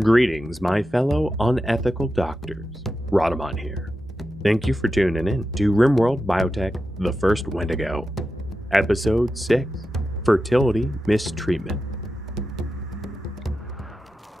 Greetings, my fellow unethical doctors. Rhadamant here. Thank you for tuning in to RimWorld Biotech The First Wendigo, Episode 6 Fertility Mistreatment.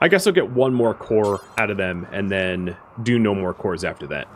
I guess I'll get one more core out of them and then do no more cores after that.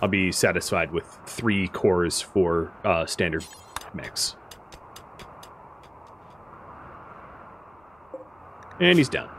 I'll be satisfied with three cores for uh, standard mechs. And he's down.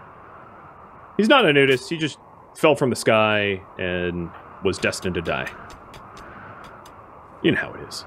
He's not a nudist, he just fell from the sky and was destined to die. You know how it is.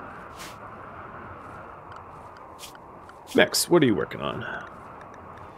Mechs, what are you working on?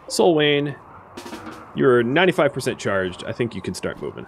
Soul Wayne, you're 95% charged. I think you can start moving.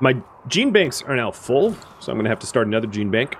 My gene banks are now full, so I'm going to have to start another gene bank.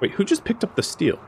Wait, who just picked up the steel?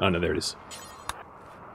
Oh, no, there it is.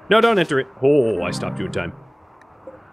No, don't enter it. Oh, I stopped you in time.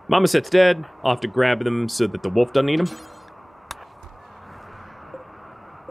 Mama Set's dead. I'll have to grab them so that the wolf doesn't eat them.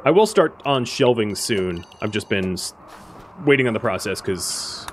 I will start on shelving soon. I've just been waiting on the process because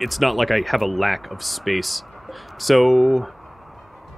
it's not like I have a lack of space. So,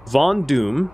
Von Doom.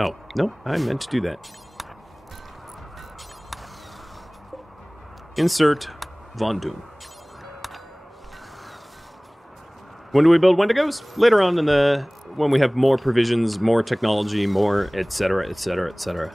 Oh, no, I meant to do that. Insert Von Doom. When do we build Wendigos? Later on in the... when we have more provisions, more technology, more etc, etc, etc.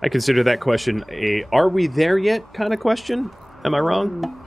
I consider that question a are we there yet kind of question. Am I wrong?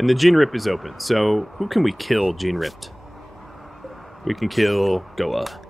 And the Gene Rip is open, so who can we kill Gene Ripped? We can kill Goa.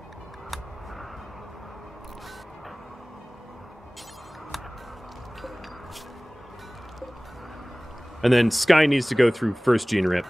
And then Sky needs to go through first Gene Rip.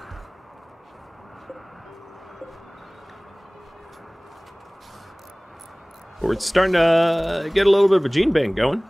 But we're starting to get a little bit of a gene bank going.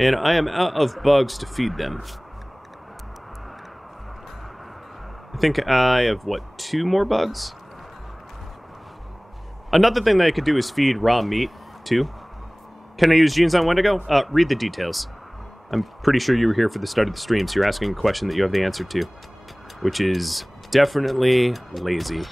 And I am out of bugs to feed them. I think I have, what, two more bugs? Another thing that I could do is feed raw meat, too. Can I use genes on Wendigo? Uh, read the details. I'm pretty sure you were here for the start of the stream, so you're asking a question that you have the answer to. Which is definitely lazy.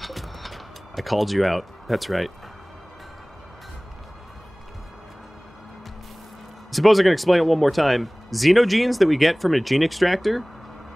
I called you out. That's right. Suppose I can explain it one more time. Xenogenes that we get from a gene extractor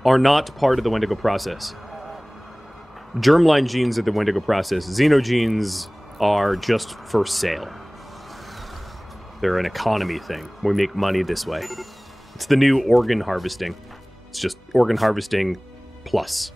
are not part of the Wendigo process. Germline genes are the Wendigo process. Xenogenes are just for sale. They're an economy thing. We make money this way. It's the new organ harvesting. It's just organ harvesting plus.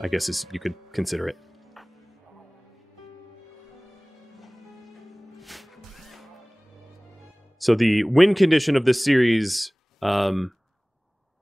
I guess is you could consider it. So the win condition of this series um,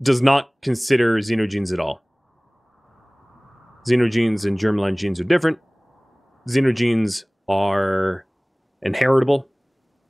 does not consider xenogenes at all. Xenogenes and germline genes are different. Xenogenes are inheritable,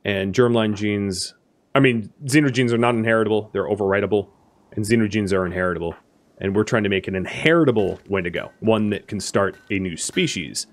and germline genes, I mean, xenogenes are not inheritable, they're overwritable, and xenogenes are inheritable. And we're trying to make an inheritable Wendigo, one that can start a new species.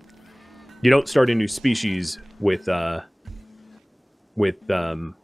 You don't start a new species with, uh, with, um,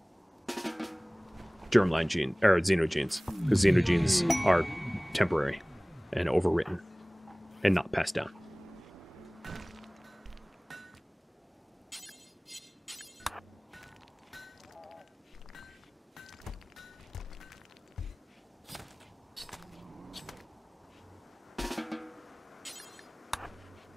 germline gene or xenogenes because xenogenes are temporary and overwritten and not passed down.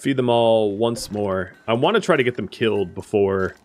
Feed them all once more. I want to try to get them killed before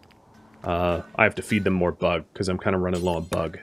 uh, I have to feed them more bug, because I'm kind of running low on bug.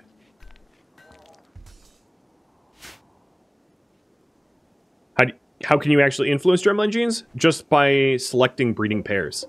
How, do, how can you actually influence germline genes? Just by selecting breeding pairs.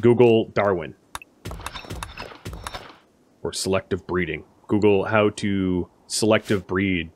Google Darwin. Or selective breeding. Google how to selective breed.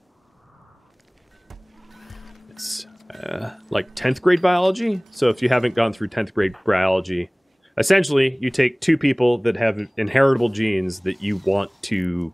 It's uh, like 10th grade biology. So if you haven't gone through 10th grade biology, essentially you take two people that have inheritable genes that you want to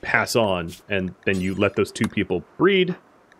pass on, and then you let those two people breed,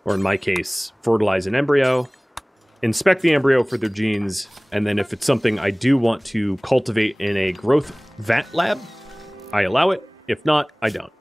or in my case, fertilize an embryo, inspect the embryo for their genes, and then if it's something I do want to cultivate in a growth vat lab, I allow it. If not, I don't.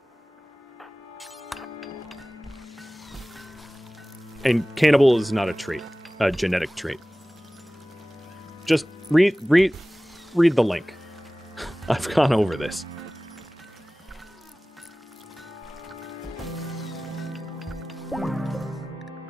And cannibal is not a trait, a genetic trait. Just read read read the link. I've gone over this.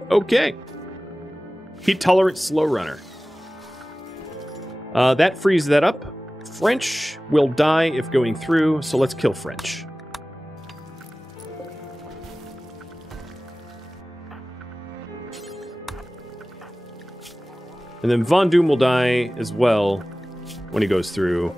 Okay. Heat tolerant slow runner. Uh, that frees that up. French will die if going through, so let's kill French. And then Von Doom will die as well when he goes through.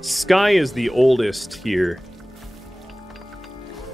Sky is the oldest here.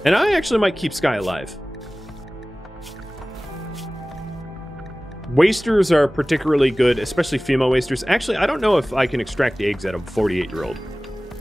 And I actually might keep Sky alive. Wasters are particularly good, especially female wasters. Actually, I don't know if I can extract eggs out of a 48-year-old.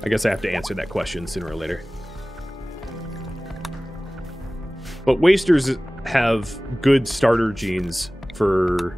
I guess I have to answer that question sooner or later. But wasters have good starter genes for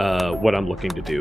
uh, what I'm looking to do.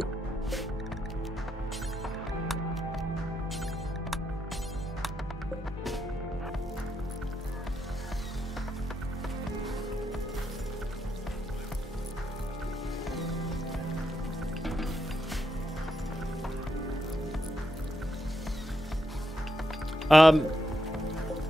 Um,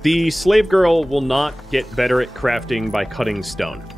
the slave girl will not get better at crafting by cutting stone.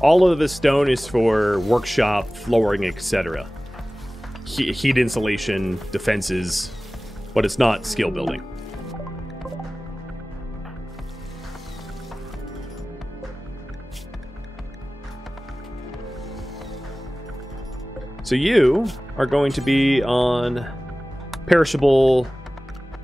All of the stone is for workshop, flooring, etc. He heat insulation, defenses, but it's not skill building. So you are going to be on perishable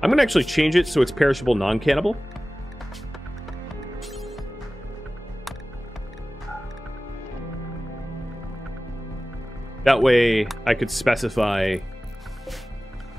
I'm going to actually change it so it's perishable non-cannibal. That way I could specify...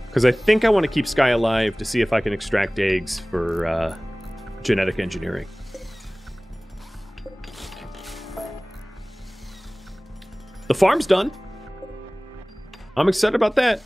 Because I think I want to keep Sky alive to see if I can extract eggs for uh, genetic engineering. The farm's done. I'm excited about that.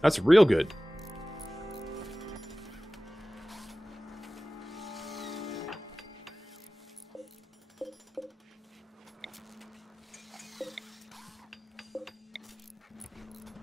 That's real good.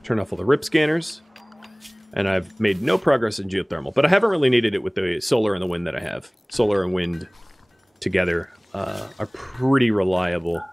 Turn off all the rip scanners. And I've made no progress in geothermal. But I haven't really needed it with the solar and the wind that I have. Solar and wind together uh, are pretty reliable.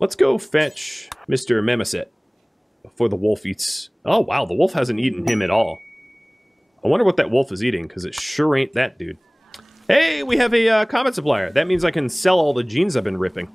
Let's go fetch Mr. Memiset before the wolf eats... Oh, wow, the wolf hasn't eaten him at all. I wonder what that wolf is eating, because it sure ain't that dude. Hey, we have a uh, combat supplier. That means I can sell all the genes I've been ripping.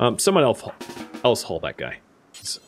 Um, someone else, else haul that guy.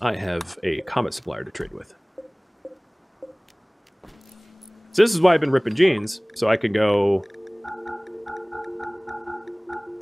I have a combat supplier to trade with. So this is why I've been ripping genes, so I can go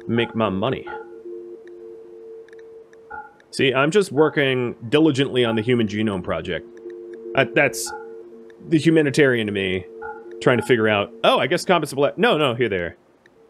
make my money. See, I'm just working diligently on the Human Genome Project. Uh, that's the humanitarian to me, trying to figure out, oh, I guess compensable... No, no, here, there.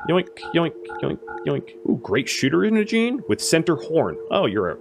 Yoink, yoink, yoink, yoink. Ooh, great shooter in a gene with center horn. Oh, you're a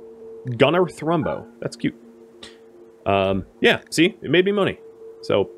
gunner thrumbo. That's cute. Um, yeah, see? It made me money. So,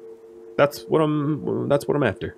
that's what I'm, that's what I'm after.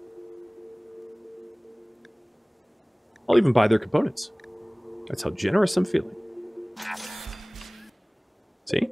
I'll even buy their components. That's how generous I'm feeling. See?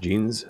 Jeans.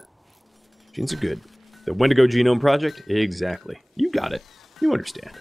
Jeans are good. The Wendigo Genome Project? Exactly. You got it. You understand.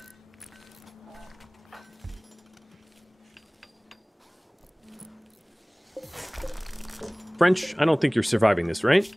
French, I don't think you're surviving this, right?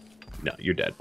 No, you're dead.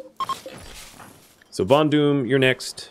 So Von Doom, you're next.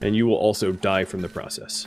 And you will also die from the process.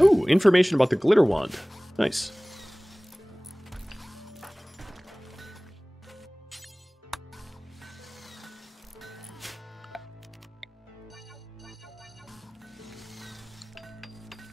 Ooh, information about the glitter wand. Nice.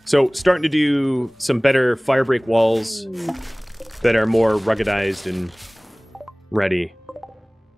So, starting to do some better firebreak walls that are more ruggedized and ready.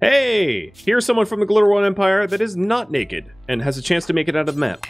Hey! Here's someone from the Glitter One Empire that is not naked and has a chance to make it out of the map.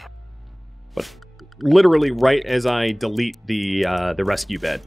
Literally right as I delete the uh, the rescue bed.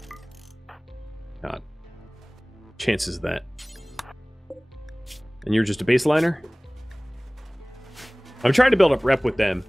God. Chances of that. And you're just a baseliner? I'm trying to build up rep with them.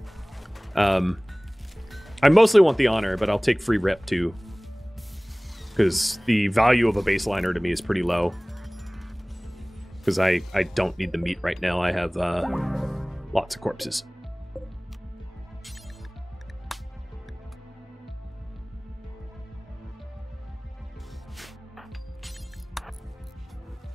Um, I mostly want the honor, but I'll take free rep too. Because the value of a baseliner to me is pretty low. Because I, I don't need the meat right now. I have uh, lots of corpses.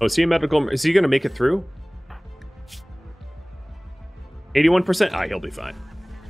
Oh, is he a medical? Is he going to make it through? 81%? Ah, he'll be fine.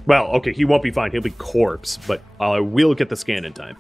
Well, okay, he won't be fine. He'll be corpse, but I will get the scan in time,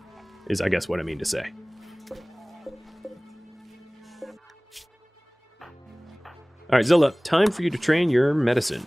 is I guess what I mean to say. All right, Zilla, time for you to train your medicine.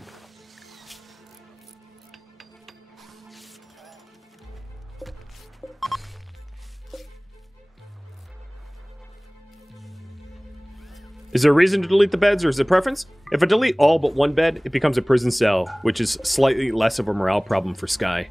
Is there a reason to delete the beds, or is it preference? If I delete all but one bed, it becomes a prison cell, which is slightly less of a morale problem for Sky.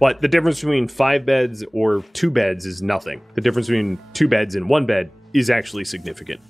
But the difference between five beds or two beds is nothing. The difference between two beds and one bed is actually significant.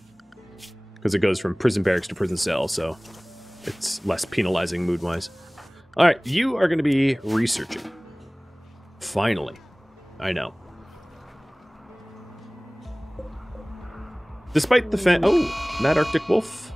Because it goes from prison barracks to prison cell, so it's less penalizing mood-wise. Alright, you are going to be researching. Finally. I know. Despite the fact... Oh, Mad Arctic Wolf.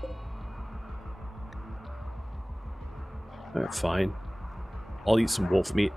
Fine. I'll eat some wolf meat.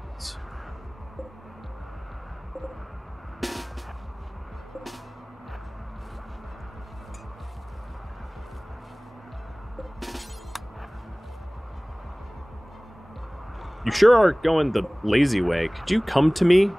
You sure are going the lazy way. Could you come to me?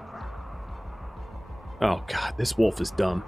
Oh god, this wolf is dumb.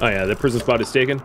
Oh yeah, the prison spot is taken.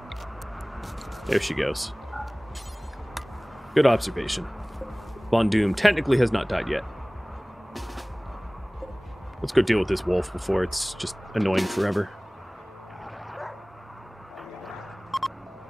There she goes. Good observation. Von Doom technically has not died yet. Let's go deal with this wolf before it's just annoying forever.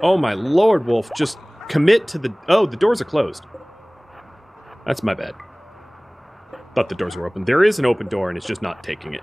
Oh my lord, Wolf, just commit to the... Oh, the doors are closed. That's my bad. Thought the doors were open. There is an open door, and it's just not taking it.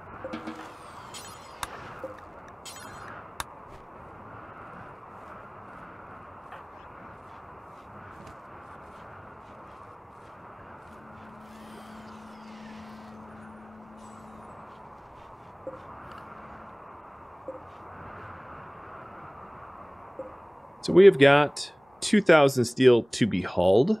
We have got 2,000 steel to be hauled.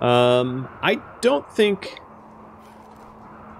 Um, I don't think...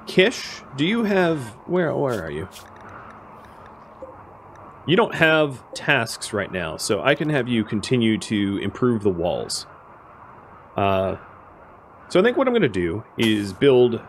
Kish, do you have... Where, where are you? You don't have tasks right now, so I can have you continue to improve the walls. Uh, so I think what I'm going to do is build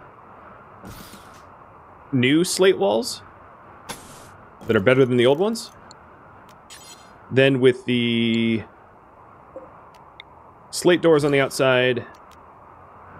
new slate walls that are better than the old ones. Then with the slate doors on the outside,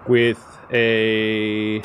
with a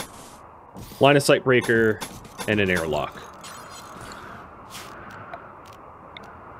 line of sight breaker and an airlock.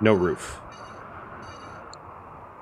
No roof.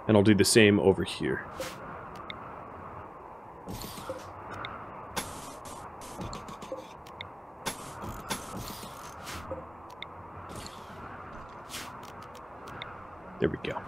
And I'll do the same over here. There we go.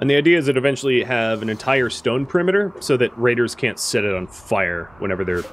And the idea is that eventually have an entire stone perimeter so that raiders can't set it on fire whenever they're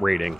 raiding.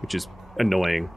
Which is annoying.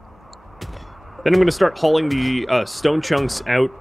Then I'm going to start hauling the uh, stone chunks out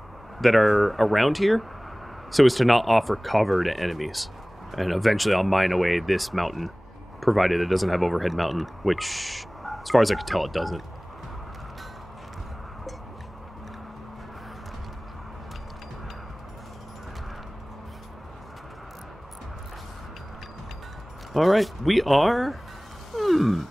that are around here so as to not offer cover to enemies. And eventually I'll mine away this mountain, provided it doesn't have overhead mountain, which, as far as I can tell, it doesn't. All right, we are, hmm,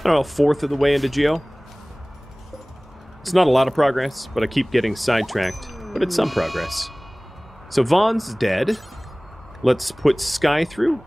I don't know, fourth of the way into Geo. It's not a lot of progress, but I keep getting sidetracked, but it's some progress. So Von's dead. Let's put Sky through.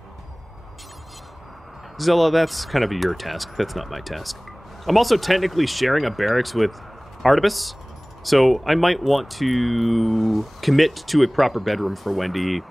Zilla, that's kind of your task. That's not my task. I'm also technically sharing a barracks with Artibus, so I might want to commit to a proper bedroom for Wendy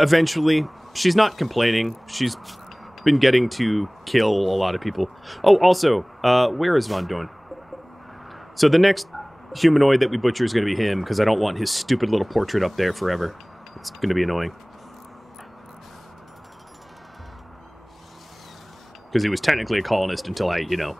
eventually. She's not complaining. She's been getting to kill a lot of people. Oh, also, uh, where is Von Doom? So the next humanoid that we butcher is going to be him, because I don't want his stupid little portrait up there forever. It's going to be annoying. Because he was technically a colonist until I, you know,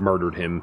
murdered him.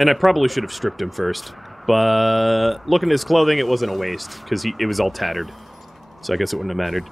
And I probably should have stripped him first. But looking at his clothing, it wasn't a waste, because it was all tattered. So I guess it wouldn't have mattered.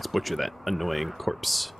Let's butcher that annoying corpse.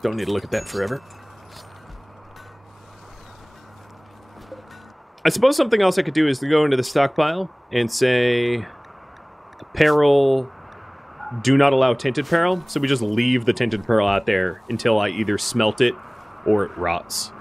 Don't need to look at that forever. I suppose something else I could do is to go into the stockpile and say apparel do not allow tainted apparel. So we just leave the tainted apparel out there until I either smelt it or it rots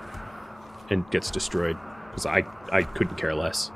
and gets destroyed. Because I, I couldn't care less.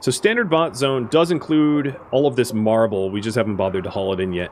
So standard bot zone does include all of this marble. We just haven't bothered to haul it in yet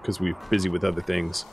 because we're busy with other things.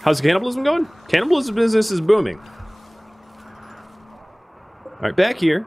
How's the cannibalism going? Cannibalism business is booming. All right, back here.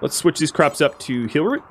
Let's switch these crops up to healroot.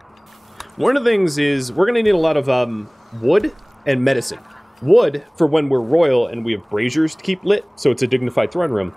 One of the things is we're going to need a lot of um, wood and medicine. Wood for when we're royal and we have braziers to keep lit, so it's a dignified throne room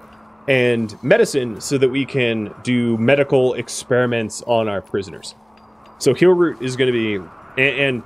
and medicine so that we can do medical experiments on our prisoners. So healroot is going to be, and, and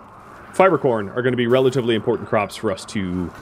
fibercorn are going to be relatively important crops for us to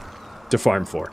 to farm for.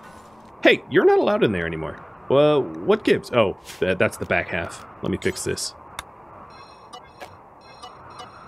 Hey, you're not allowed in there anymore. Well, what gives? Oh, that, that's the back half. Let me fix this.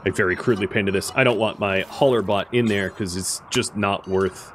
I very crudely painted this. I don't want my hauler bot in there because it's just not worth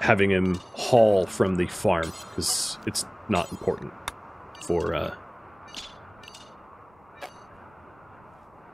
having him haul from the farm because it's not important for uh,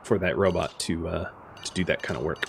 for that robot to uh, to do that kind of work.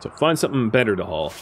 So find something better to haul.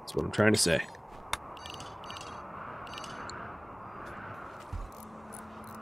That's what I'm trying to say.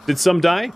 Did some die?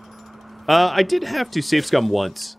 Uh, I did have to save scum once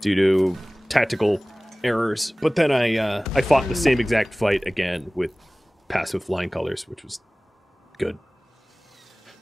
due to tactical errors. But then I uh, I fought the same exact fight again with passive flying colors, which was good.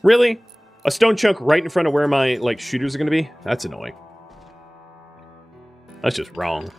Really? A stone chunk right in front of where my like shooters are to be? That's annoying. That's just wrong.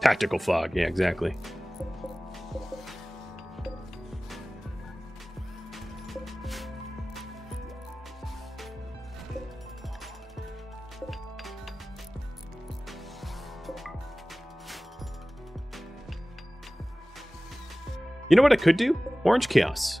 Tactical fog. Yeah, exactly. You know what I could do? Orange Chaos.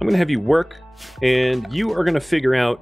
I'm to have you work, and you are to figure out...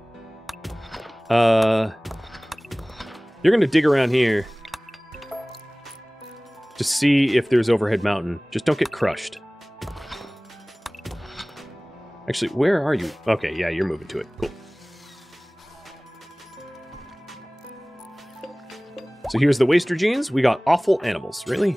Uh, you're to dig around here to see if there's overhead mountain. Just don't get crushed. Actually, where are you? Okay, yeah, you're moving to it. Cool. So here's the waster genes. We got awful animals. Really?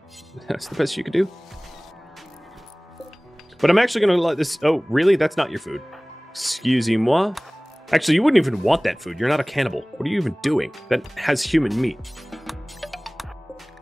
That's the best you could do? But I'm actually going to let this... Oh, really? That's not your food. Excusez-moi. Actually, you wouldn't even want that food. You're not a cannibal. What are you even doing? That has human meat.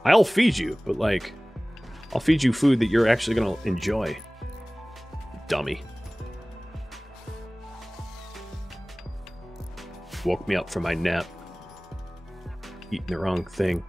I'll feed you, but like... I'll feed you food that you're actually going to enjoy. Dummy. Woke me up from my nap. Eating the wrong thing.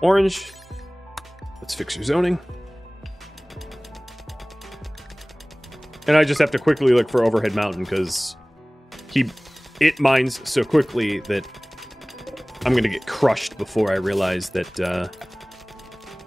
Orange. Let's fix your zoning. And I just have to quickly look for Overhead Mountain because he it mines so quickly that I'm gonna get crushed before I realize that uh,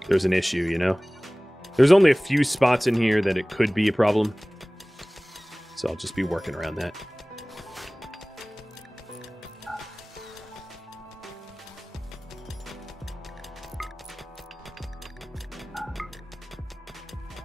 there's an issue, you know? There's only a few spots in here that it could be a problem. So I'll just be working around that.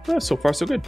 Oh, so far so good.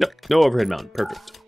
Nope, no overhead mountain. Perfect.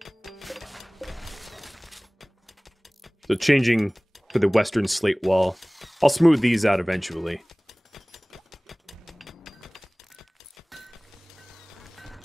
So changing for the western slate wall. I'll smooth these out eventually.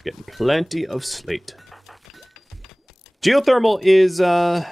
Getting plenty of slate. Geothermal is, uh...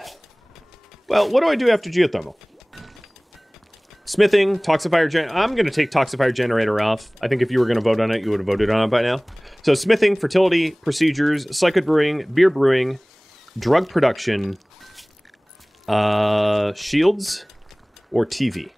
Well, what do I do after geothermal? Smithing, toxifier gen... I'm going to take toxifier generator off. I think if you were going to vote on it, you would have voted on it by now. So smithing, fertility, procedures, psychoid brewing, beer brewing, drug production, uh, shields, or TV.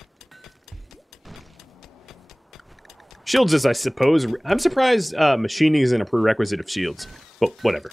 Shields is, I suppose... I'm surprised uh, machining isn't a prerequisite of shields, but whatever.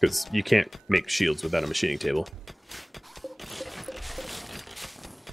Because you can't make shields without a machining table.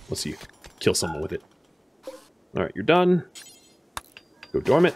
Let's see. kill someone with it. Alright, you're done. Go dormant.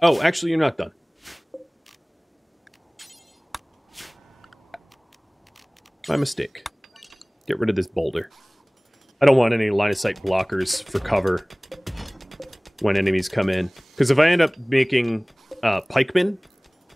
Oh, actually, you're not done. My mistake. Get rid of this boulder. I don't want any line of sight blockers for cover when enemies come in. Because if I end up making uh, pikemen,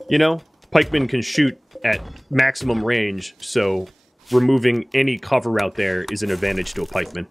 you know, pikemen can shoot at maximum range, so removing any cover out there is an advantage to a pikeman.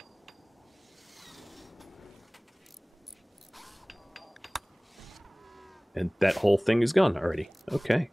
And that whole thing is gone already. Okay.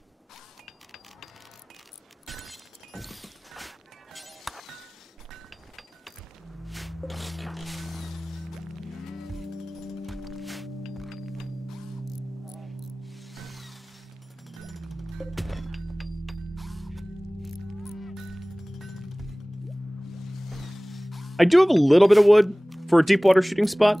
Have a little bit of wood for a deep water shooting spot.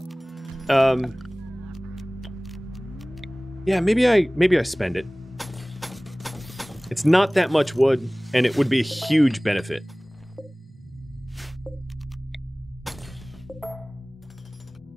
Um, yeah, maybe I maybe I spend it. It's not that much wood, and it would be a huge benefit.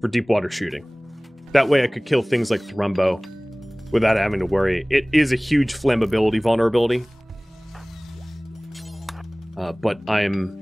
For deep water shooting. That way I could kill things like Thrumbo without having to worry. It is a huge flammability vulnerability. Uh, but I'm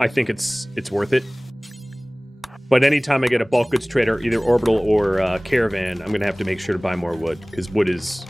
I think it's it's worth it. But anytime I get a bulk goods trader, either orbital or uh, caravan, I'm gonna have to make sure to buy more wood because wood is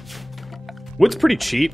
wood's pretty cheap.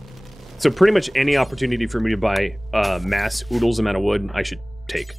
So pretty much any opportunity for me to buy uh, mass oodles amount of wood, I should take.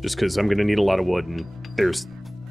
Just because I'm gonna need a lot of wood, and there's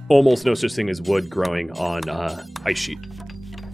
almost no such thing as wood growing on uh, ice sheet,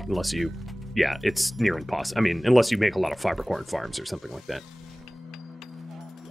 unless you, yeah, it's near impossible. I mean, unless you make a lot of fiber corn farms or something like that.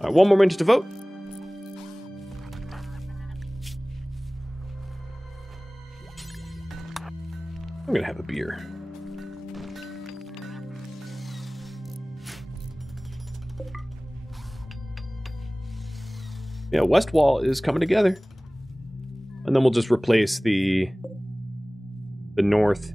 Right, one more minute to vote. I'm gonna have a beer. Yeah, West Wall is coming together. And then we'll just replace the the north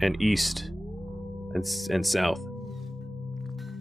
and east and, and south.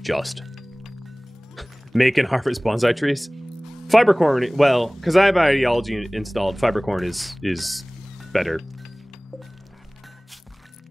Just. Make and harvest bonsai trees? Fibercorn, well, because I have ideology installed, fibercorn is is better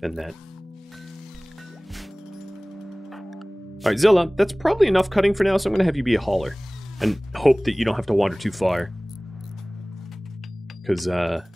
than that. Alright, Zilla, that's probably enough cutting for now, so I'm going to have you be a hauler. And hope that you don't have to wander too far. Because, uh,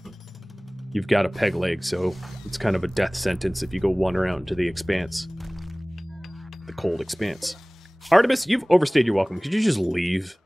you've got a peg leg, so it's kind of a death sentence if you go wander out into the expanse. The cold expanse. Artemis, you've overstayed your welcome. Could you just leave?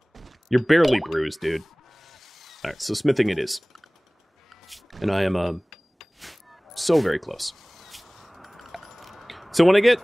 You're barely bruised, dude. Alright, so smithing it is. And I am, um, so very close. So when I get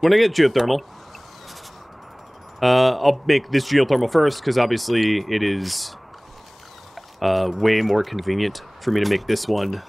when I get geothermal, uh, I'll make this geothermal first, because obviously it is uh, way more convenient for me to make this one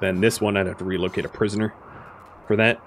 than this one. I'd have to relocate a prisoner for that.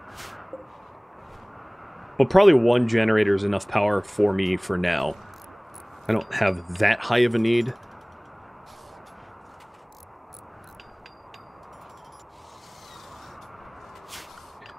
But probably one generator is enough power for me for now. I don't have that high of a need.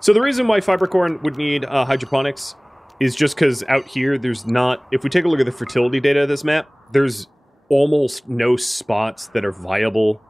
So the reason why fibercorn would need uh, hydroponics is just because out here there's not... If we take a look at the fertility data of this map, there's almost no spots that are viable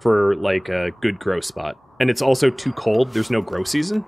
for like a good grow spot. And it's also too cold. There's no grow season.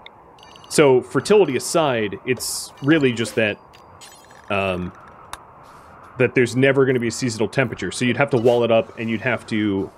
So fertility aside, it's really just that um, that there's never going to be a seasonal temperature. So you'd have to wall it up and you'd have to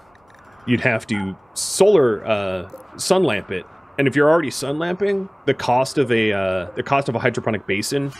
you'd have to solar uh, sun lamp it and if you're already sun lamping, the cost of a uh, the cost of a hydroponic basin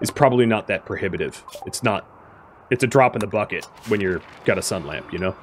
is probably not that prohibitive. It's not. It's a drop in the bucket when you're got a sun lamp, you know.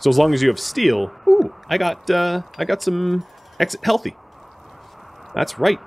So as long as you have steel, ooh, I got uh, I got some exit healthy. That's right.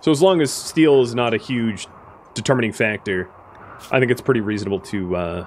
So as long as steel is not a huge determining factor, I think it's pretty reasonable to uh,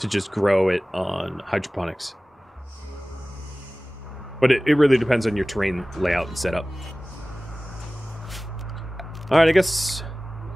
to just grow it on hydroponics. But it, it really depends on your terrain layout and setup. Alright, I guess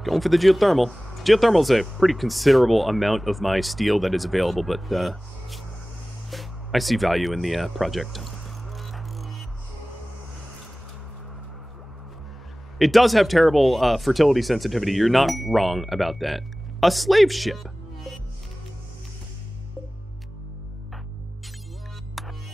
going for the geothermal. Geothermal is a pretty considerable amount of my steel that is available, but uh, I see value in the uh, project. It does have terrible uh, fertility sensitivity. You're not wrong about that. A slave ship.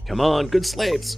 Come on, good slaves.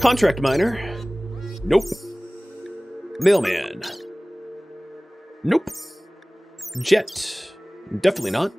Contract miner. Nope. Mailman. Nope. Jet. Definitely not.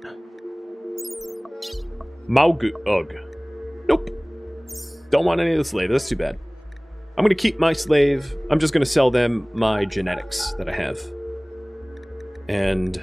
Maugu. Ugh. Nope. Don't want any of the slave. That's too bad. I'm going to keep my slave. I'm just going to sell them my genetics that I have. And...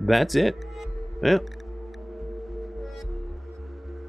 That's it. Yeah.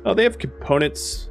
Oh, they have components.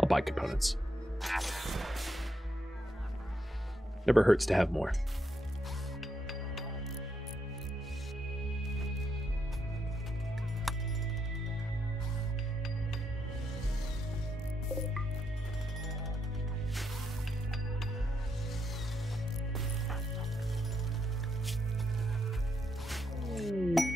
I'll buy components. Never hurts to have more.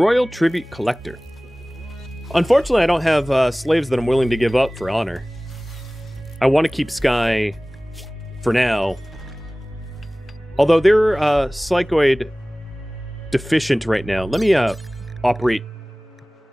Royal Tribute Collector. Unfortunately, I don't have uh, slaves that I'm willing to give up for honor. I want to keep Sky for now. Although they're uh, psychoid deficient right now. Let me uh, operate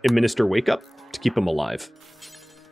Administer Wake Up to keep them alive.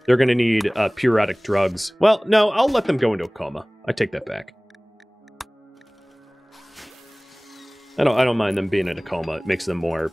They're going to need uh, periodic drugs. Well, no, I'll let them go into a coma. I take that back. I don't, I don't mind them being in a coma. It makes them more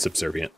subservient.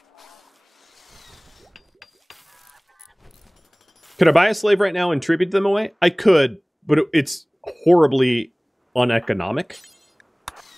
Could I buy a slave right now and tribute them away? I could, but it's horribly uneconomic,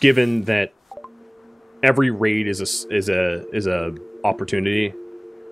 given that every raid is a is a is a opportunity.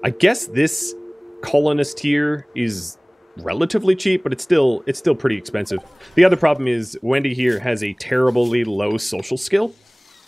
I guess this colonist here is relatively cheap, but it's still it's still pretty expensive. The other problem is Wendy here has a terribly low social skill,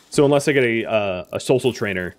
so unless I get a uh, a social trainer,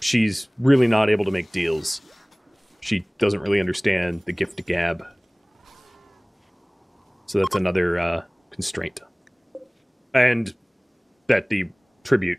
she's really not able to make deals she doesn't really understand the gift gab. So that's another uh, constraint. And that the tribute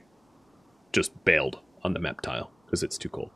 just bailed on the map tile because it's too cold.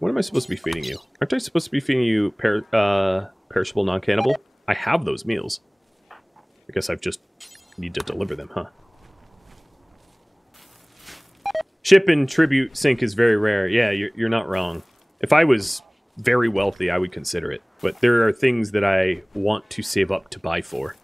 What am I supposed to be feeding you? Aren't I supposed to be feeding you per uh, perishable non-cannibal? I have those meals. I guess I've just need to deliver them, huh? Ship and tribute sync is very rare. Yeah, you're, you're not wrong. If I was very wealthy, I would consider it. But there are things that I want to save up to buy for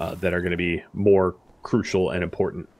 uh, that are going to be more crucial and important.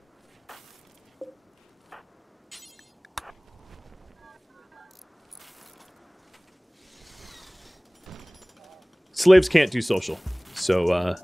Slaves can't do social, so uh,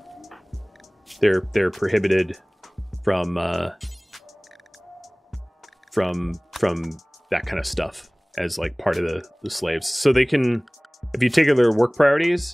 they're they're prohibited from uh, from from that kind of stuff as like part of the, the slaves. So they can, if you take their work priorities,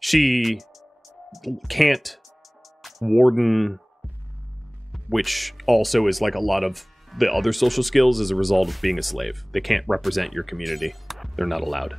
she can't warden, which also is like a lot of the other social skills as a result of being a slave. They can't represent your community. They're not allowed.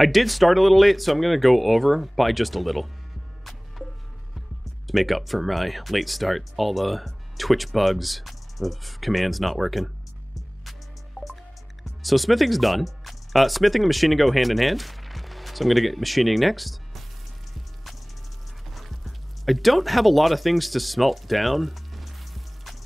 I did start a little late, so I'm going to go over by just a little. To make up for my late start. All the Twitch bugs of commands not working. So smithing's done. Uh, smithing and machining go hand in hand. So I'm going to get machining next. I don't have a lot of things to smelt down.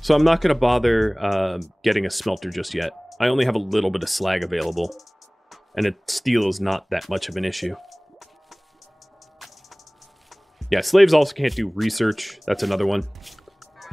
So I'm not going to bother uh, getting a smelter just yet. I only have a little bit of slag available and it, steel is not that much of an issue. Yeah, slaves also can't do research. That's another one.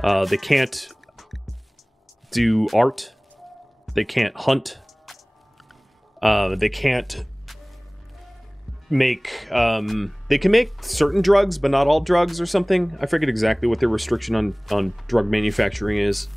Uh, they can't do art. They can't hunt. Uh, they can't make... Um, they can make certain drugs, but not all drugs or something. I forget exactly what their restriction on, on drug manufacturing is.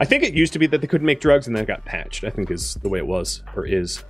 I think it used to be that they couldn't make drugs and then it got patched, I think is the way it was, or is.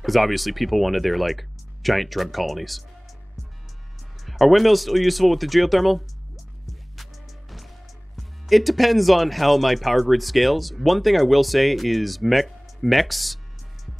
Because obviously people wanted their, like, giant drug colonies. Are windmills still useful with the geothermal? It depends on how my power grid scales. One thing I will say is mech mechs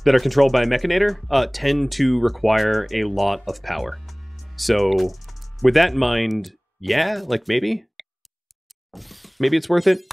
that are controlled by a mechanitor uh, tend to require a lot of power. So with that in mind, yeah, like maybe. Maybe it's worth it.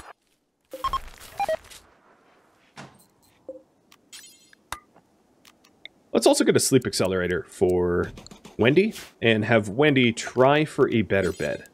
Let's also get a sleep accelerator for Wendy and have Wendy try for a better bed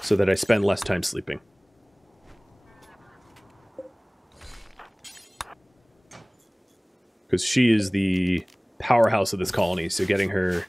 so that I spend less time sleeping. Because she is the powerhouse of this colony, so getting her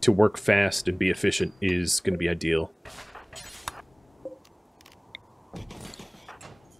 to work fast and be efficient is going to be ideal.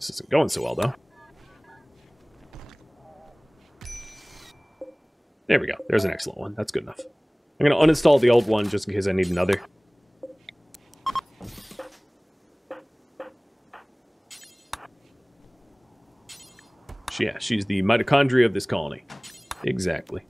This isn't going so well, though. There we go. There's an excellent one. That's good enough. I'm going to uninstall the old one just in case I need another. Yeah, she's the mitochondria of this colony. Exactly.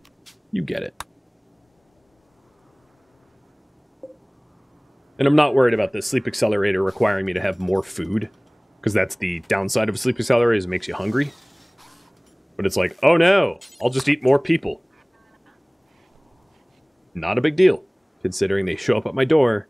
You get it. And I'm not worried about the sleep accelerator requiring me to have more food. Because that's the downside of a sleep salary is it makes you hungry. But it's like, oh no, I'll just eat more people. Not a big deal, considering they show up at my door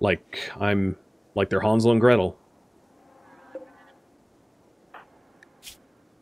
like I'm like they're Hansel and Gretel.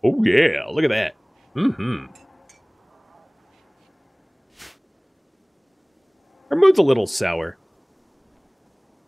Oh yeah, look at that. Mm-hmm. Her mood's a little sour.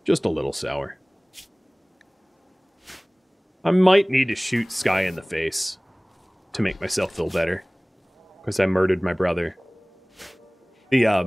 Just a little sour. I might need to shoot Sky in the face to make myself feel better. Because I murdered my brother. The, uh,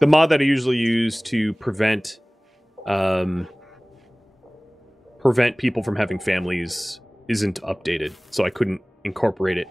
the mod that I usually use to prevent, um, prevent people from having families isn't updated. So I couldn't incorporate it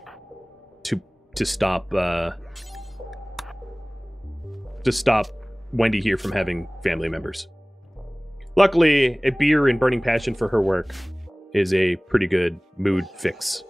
to, to stop, uh, to stop Wendy here from having family members. Luckily, a beer and burning passion for her work is a pretty good mood fix.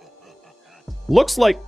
Looks like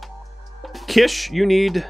Kish, you need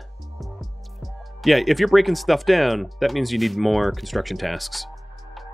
Yeah, if you're breaking stuff down, that means you need more construction tasks.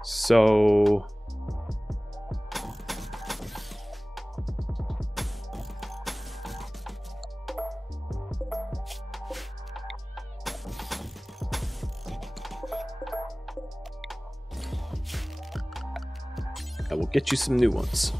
So... I will get you some new ones.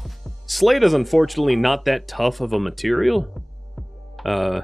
Slate is unfortunately not that tough of a material. Uh,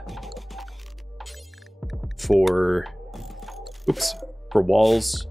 for... Oops. For walls.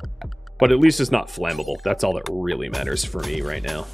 But at least it's not flammable. That's all that really matters for me right now.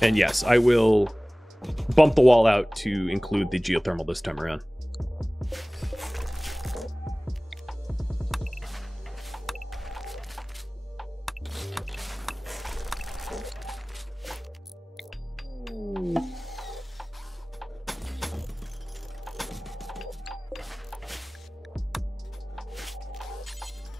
And yes, I will bump the wall out to include the geothermal this time around.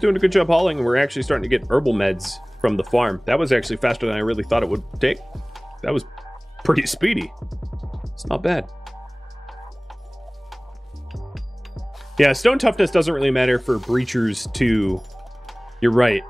Doing a good job hauling, and we're actually starting to get herbal meds from the farm. That was actually faster than I really thought it would take. That was pretty speedy. It's not bad. Yeah, stone toughness doesn't really matter for breachers too. You're right.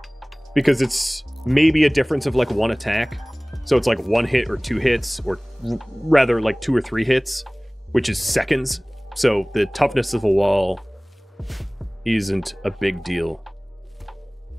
Because it's maybe a difference of like one attack. So it's like one hit or two hits, or rather like two or three hits, which is seconds. So the toughness of a wall isn't a big deal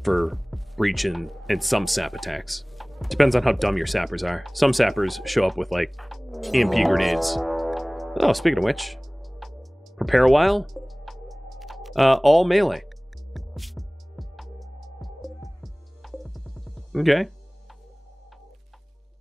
for breach and, and some sap attacks. Depends on how dumb your sappers are. Some sappers show up with like EMP grenades. Oh, speaking of which, prepare a while. Uh, all melee. Okay.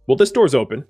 Well, this door's open.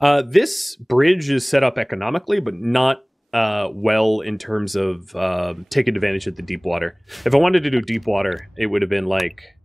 Uh, this bridge is set up economically, but not uh, well in terms of um, taking advantage of the deep water. If I wanted to do deep water, it would have been like...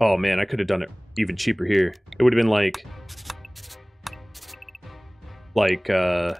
Oh man, I could have done it even cheaper here. It would have been like... Like, uh...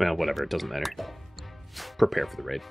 Well, whatever, it doesn't matter. Prepare for the raid.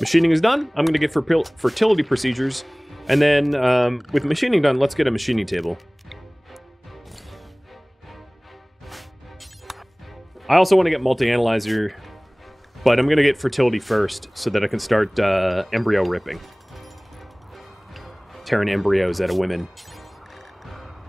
Machining is done. I'm going to get fertility procedures. And then, um, with machining done, let's get a machining table. I also want to get multi-analyzer, but I'm going to get fertility first so that I can start uh, embryo ripping. Tearing embryos out of women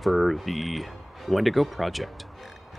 for the Wendigo project.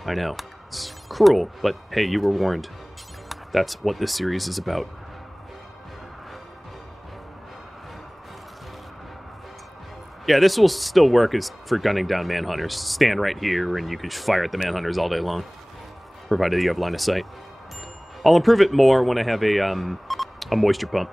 I know. It's cruel, but hey, you were warned. That's what this series is about. Yeah, this will still work as for gunning down manhunters. Stand right here and you can fire at the manhunters all day long provided you have line of sight. I'll improve it more when I have a, um, a moisture pump.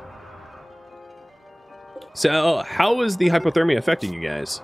So, how is the hypothermia affecting you guys?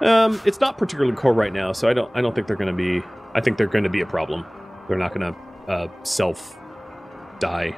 Um, it's not particularly core right now, so I don't I don't think they're going to be... I think they're going to be a problem. They're not going to uh, self-die.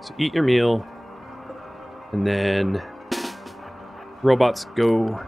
So eat your meal, and then robots go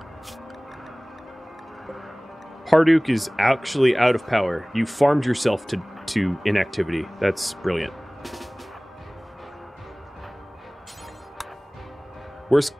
Harduk is actually out of power. You farmed yourself to, to inactivity. That's brilliant. Where's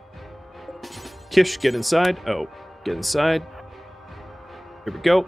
Kish? Get inside. Oh, get inside. Here we go.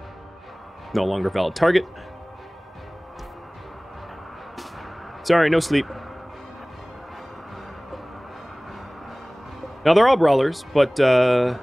No longer valid target. Sorry, no sleep. Now, they're all brawlers, but, uh...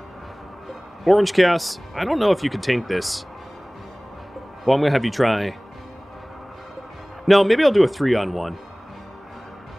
Orange Chaos, I don't know if you could tank this. Well, I'm going to have you try. No, maybe I'll do a 3 on 1.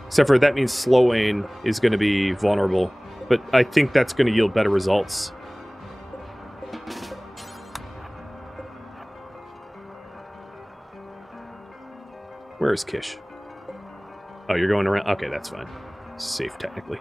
Except for that means Slowane is going to be vulnerable. But I think that's going to yield better results. Where is Kish? Oh, you're going around? Okay, that's fine. Safe, technically.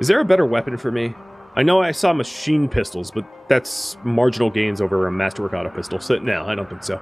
Is there a better weapon for me? I know I saw machine pistols, but that's marginal gains over a Masterwork auto pistol. So, no, I don't think so.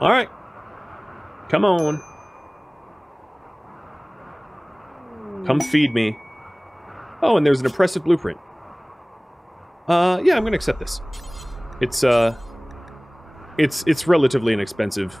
Alright. Come on. Come feed me. Oh, and there's an impressive blueprint. Uh, yeah, I'm gonna accept this. It's, uh... It's, it's relatively inexpensive.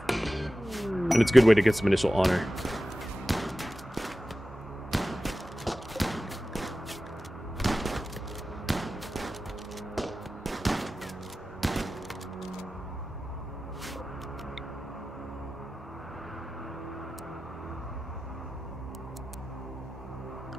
And it's a good way to get some initial honor.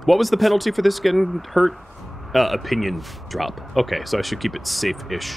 What was the penalty for this getting hurt? Uh, opinion drop. Okay, so I should keep it safe-ish.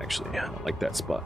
Actually, I like that spot.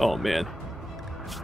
Oh, man.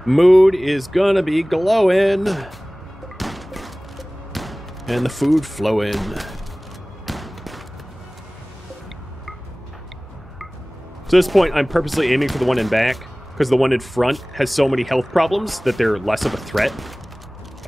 Mood is gonna be glowing. And the food flowing. At this point, I'm purposely aiming for the one in back, because the one in front has so many health problems that they're less of a threat.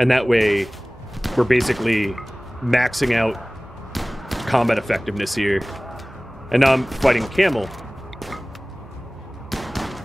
And that way, we're basically maxing out combat effectiveness here. And now I'm fighting Camel.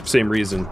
Same reason.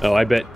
Oh, I bet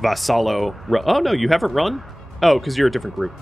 Vassallo... Oh, no, you haven't run? Oh, because you're a different group.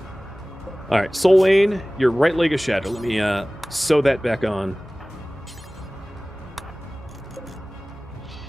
Alright, Solane, your right leg is shattered. Let me uh, sew that back on.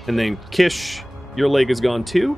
And then Kish, your leg is gone too.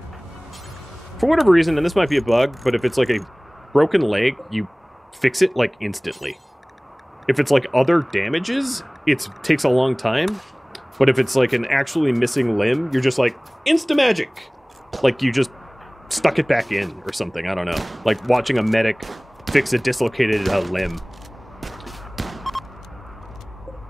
For whatever reason, and this might be a bug, but if it's like a broken leg, you fix it like instantly. If it's like other damages, it takes a long time. But if it's like an actually missing limb, you're just like, insta-magic! Like you just stuck it back in or something. I don't know. Like watching a medic fix a dislocated uh, limb.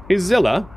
Hey, Zilla.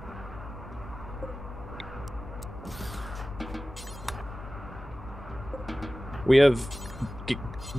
We have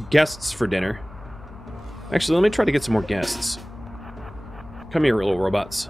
guests for dinner. Actually, let me try to get some more guests. Come here, little robots.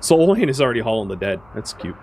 Soul Lane is already hauling the dead. That's cute.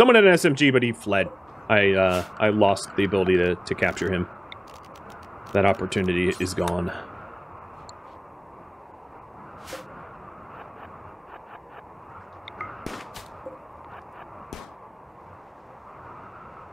Someone had an SMG, but he fled. I uh, I lost the ability to, to capture him. That opportunity is gone.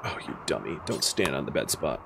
Oh, you dummy. Don't stand on the bed spot.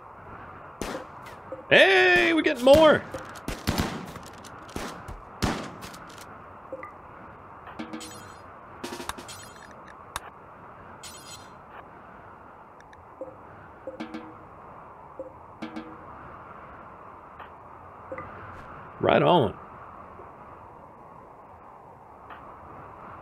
Hey, we get more!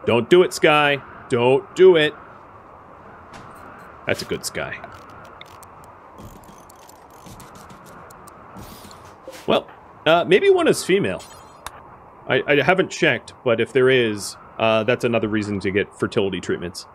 Don't do it, Sky. Don't do it. That's a good Sky. Well, uh, maybe one is female. I, I haven't checked, but if there is, uh, that's another reason to get fertility treatments.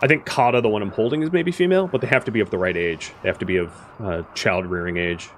I think Kata, the one I'm holding, is maybe female, but they have to be of the right age. They have to be of uh, child-rearing age.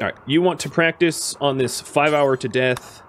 All right, you want to practice on this five hour to death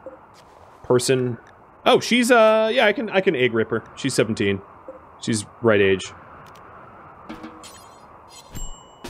person. Oh, she's, uh, yeah, I can, I can egg rip her. She's 17. She's right age.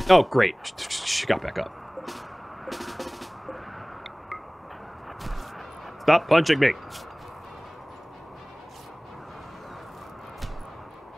Oh, great. She got back up. Stop punching me.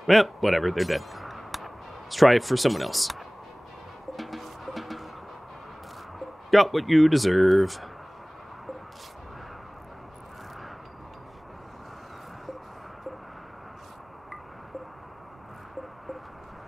Well, whatever, they're dead. Let's try it for someone else. Got what you deserve.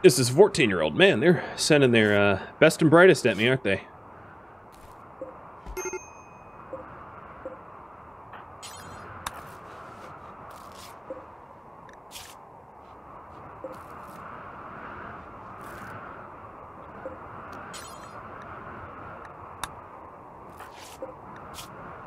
This is 14-year-old. Man, they're sending their uh, best and brightest at me, aren't they?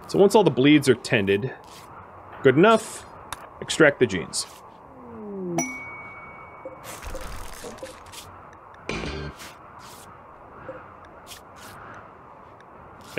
So once all the bleeds are tended, good enough, extract the genes.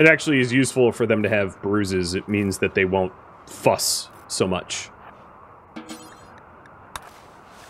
It actually is useful for them to have bruises. It means that they won't fuss so much.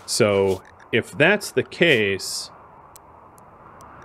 So, if that's the case,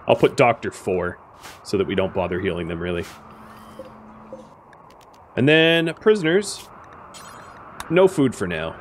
I'll put Doctor 4 so that we don't bother healing them, really. And then prisoners. No food for now.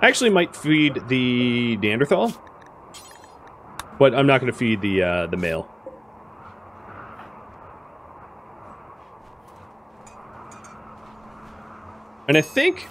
I actually might feed the Neanderthal. But I'm not going to feed the, uh, the male. And I think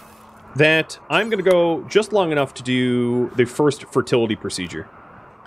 that I'm going to go just long enough to do the first fertility procedure.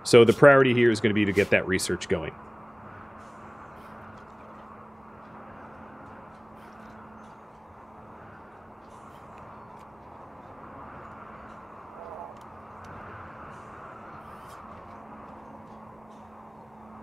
So the priority here is going to be to get that research going.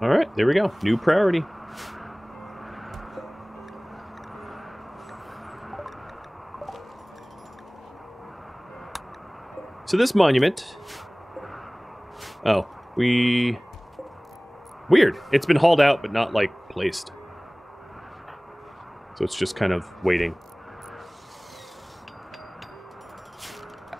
All right, there we go. New priority. So this monument... Oh, we... Weird. It's been hauled out, but not, like, placed. So it's just kind of waiting.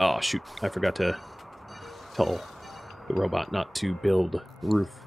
Oh, shoot. I forgot to tell the robot not to build roof.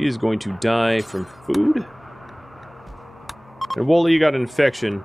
She is going to die from food. And Wooly, you got an infection.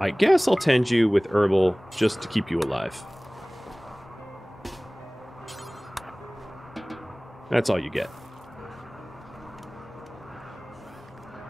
I guess I'll tend you with herbal just to keep you alive. That's all you get.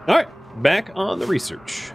Alright, back on the research.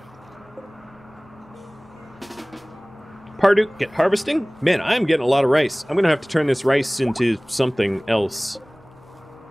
Parduk, get harvesting? Man, I'm getting a lot of rice. I'm gonna have to turn this rice into something else.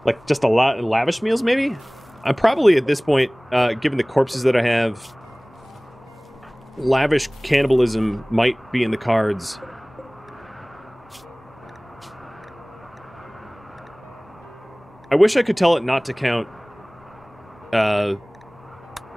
Like, just a lot of lavish meals, maybe? I'm probably, at this point, uh, given the corpses that I have, lavish cannibalism might be in the cards. I wish I could tell it not to count uh,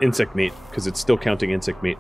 insect meat, because it's still counting insect meat.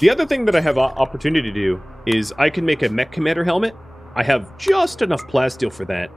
The other thing that I have opportunity to do is I can make a mech commander helmet. I have just enough plasteel for that.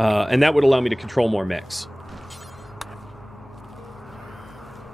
Uh, and that would allow me to control more mechs.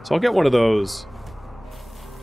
So I'll get one of those.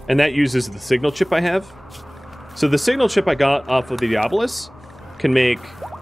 And that uses the signal chip I have. So the signal chip I got off of the Diabolus can make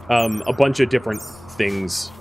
um, a bunch of different things.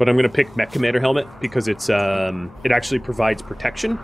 But I'm going to pick Mech Commander Helmet because it's um, it actually provides protection.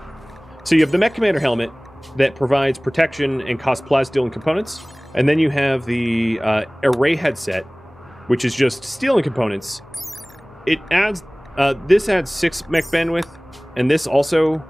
So you have the Mech Commander Helmet, that provides protection and costs plasteel and components. And then you have the uh, array headset, which is just steel and components. It adds, uh, this adds six mech bandwidth, and this also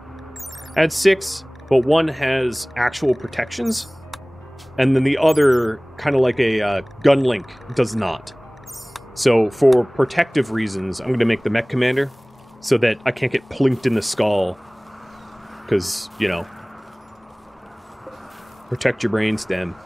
adds six, but one has actual protections, and then the other, kind of like a uh, gun link, does not. So for protective reasons, I'm going to make the mech commander so that I can't get plinked in the skull. Because, you know, Protect your brain stem.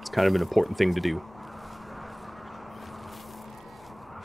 It's kind of an important thing to do.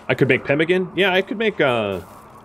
I could make pemmican? Yeah, I could make uh,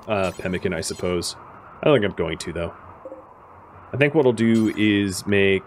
uh, pemmican, I suppose. I don't think I'm going to, though. I think what I'll do is make...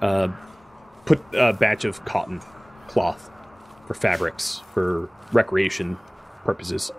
Uh, put a batch of cotton cloth for fabrics, for recreation purposes.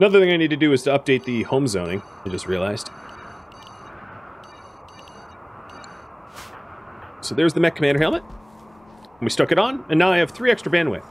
Another thing I need to do is to update the home zoning, I just realized. So there's the Mech Commander helmet. We stuck it on, and now I have three extra bandwidth,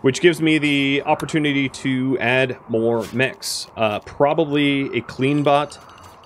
which gives me the opportunity to add more mechs. Uh, probably a clean bot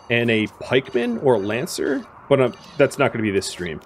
and a pikeman or a lancer, but uh, that's not going to be this stream.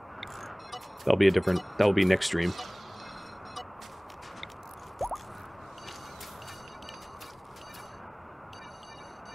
That'll be a different, that'll be next stream.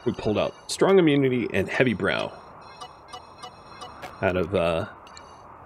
We pulled out strong immunity and heavy brow out of uh,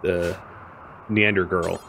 the Neander girl.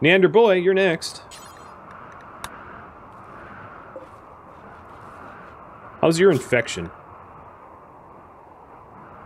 Neander boy, you're next. How's your infection?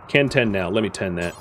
Can 10 now. Let me 10 that.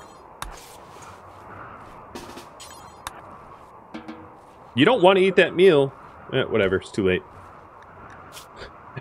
You don't want to eat that meal. Eh, whatever, it's too late.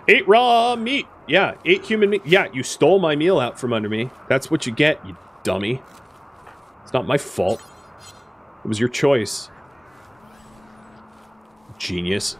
Ate raw meat. Yeah, ate human meat. Yeah, you stole my meal out from under me. That's what you get, you dummy. It's not my fault. It was your choice. Genius.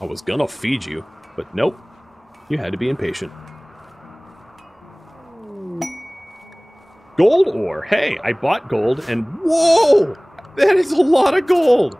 I was gonna feed you, but nope. You had to be impatient. Gold ore. Hey, I bought gold and whoa! That is a lot of gold.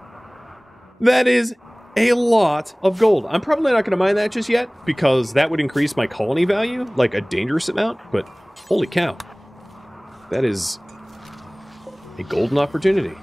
That is a lot of gold. I'm probably not going to mine that just yet because that would increase my colony value like a dangerous amount, but holy cow. That is a golden opportunity.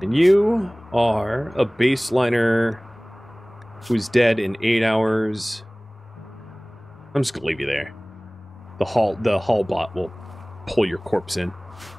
And you are a baseliner who's dead in eight hours. I'm just gonna leave you there. The hall the hall bot will pull your corpse in.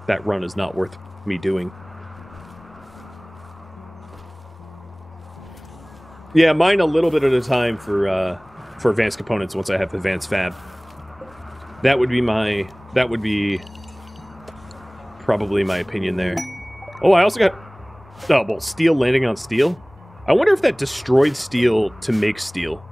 That run is not worth me doing. Yeah, mine a little bit at a time for uh, for advanced components once I have advanced fab. That would be my that would be probably my opinion there. Oh, I also got oh well, steel landing on steel. I wonder if that destroyed steel to make steel.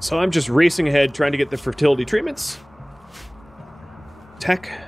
So I'm just racing ahead, trying to get the fertility treatments. Tech.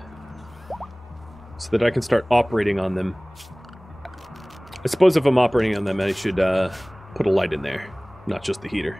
That I can start operating on them. I suppose if I'm operating on them, I should uh, put a light in there, not just the heater.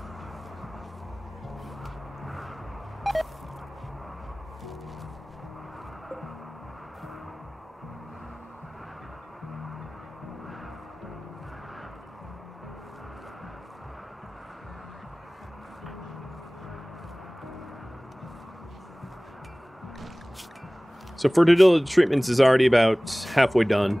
So fertility treatments is already about halfway done.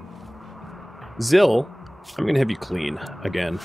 Zill, I'm going to have you clean again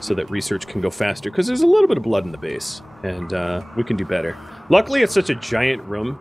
so that research can go faster because there's a little bit of blood in the base and uh, we can do better. Luckily, it's such a giant room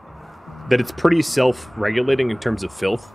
that it's pretty self-regulating in terms of filth.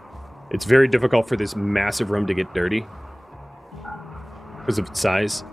It's very difficult for this massive room to get dirty because of its size.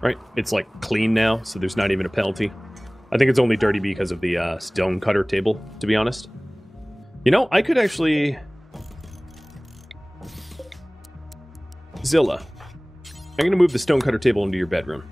Right? It's like clean now, so there's not even a penalty. I think it's only dirty because of the uh, stone cutter table, to be honest. You know, I could actually... Zilla, I'm going to move the stone cutter table into your bedroom.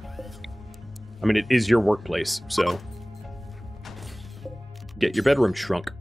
I mean, it is your workplace, so... Get your bedroom shrunk.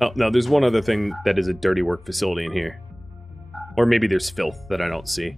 Oh, no, there's one other thing that is a dirty work facility in here. Or maybe there's filth that I don't see.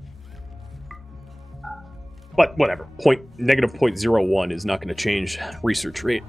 But whatever, point negative 0.01 is not going to change research rate.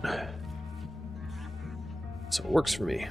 So it works for me.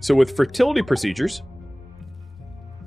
So with fertility procedures,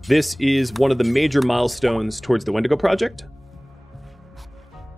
this is one of the major milestones towards the Wendigo project.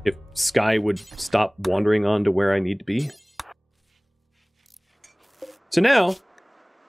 If Sky would stop wandering on to where I need to be. So now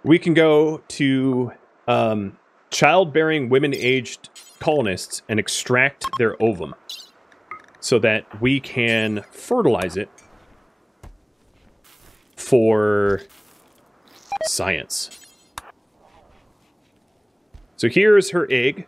we can go to um, childbearing women aged colonists and extract their ovum so that we can fertilize it for science. So here's her egg.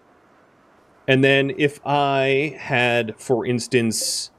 And then if I had, for instance,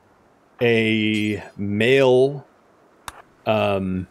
a male um,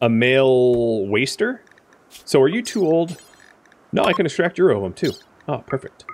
a male waster? So are you too old? No, I can extract your ovum too. Oh, perfect.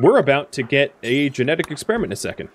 We're about to get a genetic experiment in a second.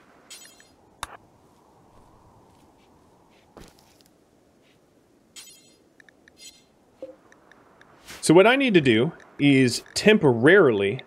So what I need to do is temporarily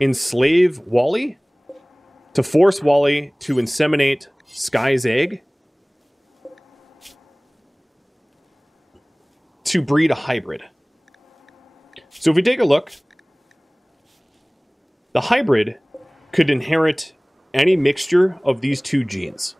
enslave Wally to force Wally to inseminate Sky's egg to breed a hybrid. So if we take a look, the hybrid could inherit any mixture of these two genes.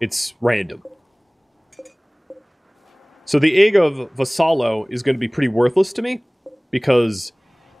It's random. So the egg of Vassallo is going to be pretty worthless to me because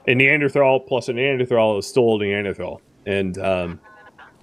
a Neanderthal plus a Neanderthal is still a Neanderthal. And um,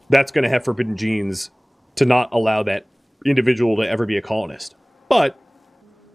that's going to have forbidden genes to not allow that individual to ever be a colonist. But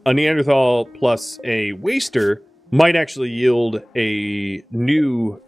a Neanderthal plus a waster might actually yield a new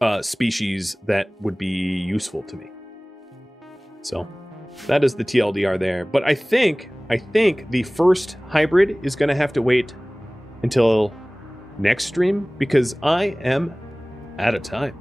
uh, species that would be useful to me. So that is the TLDR there. But I think I think the first hybrid is going to have to wait until next stream because I am out of time.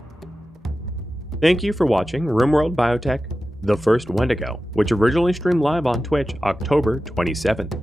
Thank you for watching RimWorld Biotech The First Wendigo, which originally streamed live on Twitch October 27th.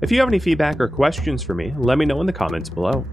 If you have any feedback or questions for me, let me know in the comments below.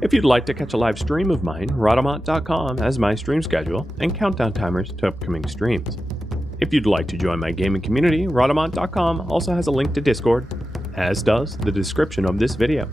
If you'd like to catch a live stream of mine, Rhadamant.com has my stream schedule and countdown timers to upcoming streams. If you'd like to join my gaming community, Rhadamant.com also has a link to Discord, as does the description of this video.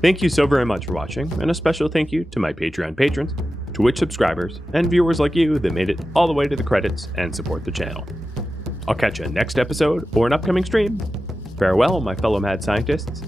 Thank you so very much for watching, and a special thank you to my Patreon patrons, Twitch subscribers, and viewers like you that made it all the way to the credits and support the channel. I'll catch you next episode or an upcoming stream. Farewell, my fellow mad scientists,